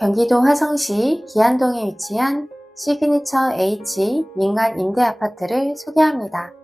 경기도 화성시 기안동에 위치한 시그니처 H 민간 임대 아파트를 소개합니다.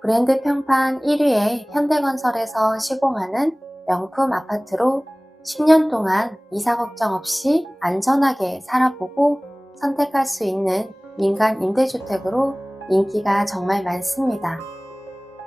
브랜드 평판 1위의 현대건설에서 시공하는 명품 아파트로 10년 동안 이사 걱정 없이 안전하게 살아보고 선택할 수 있는 민간 임대주택으로 인기가 정말 많습니다.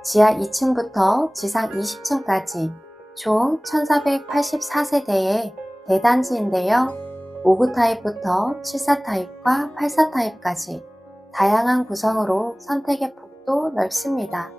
지하 2층부터 지상 20층까지 총 1484세대의 대단지인데요. 5구 타입부터 74 타입과 84 타입까지 다양한 구성으로 선택의 폭도 넓습니다.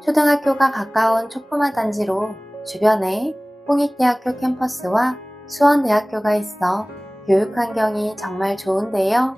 초등학교가 가까운 초품화 단지로 주변에 홍익대학교 캠퍼스와 수원대학교가 있어 교육 환경이 정말 좋은데요.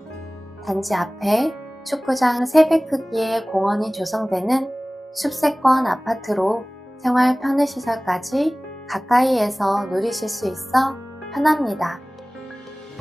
단지 앞에 축구장 3배 크기의 공원이 조성되는 숲세권 아파트로 생활 편의시설까지 가까이에서 누리실 수 있어 편합니다.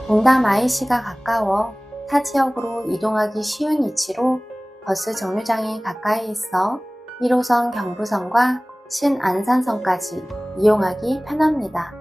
공담 IC가 가까워 타 지역으로 이동하기 쉬운 위치로 버스 정류장이 가까이 있어 1호선 경부선과 신안산선까지 이용하기 편합니다.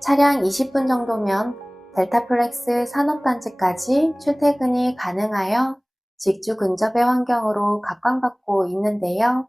차량 20분 정도면 델타플렉스 산업단지까지 출퇴근이 가능하여 직주 근접의 환경으로 각광받고 있는데요.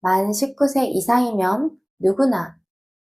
만 19세 이상이면 누구나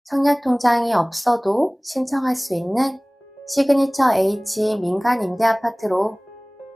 청약 통장이 없어도 신청할 수 있는 시그니처 H 민간 임대 아파트로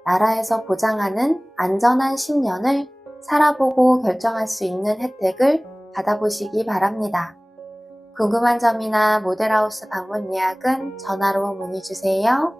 나라에서 보장하는 안전한 10년을 살아보고 결정할 수 있는 혜택을 받아보시기 바랍니다. 궁금한 점이나 모델하우스 방문 예약은 전화로 문의 주세요.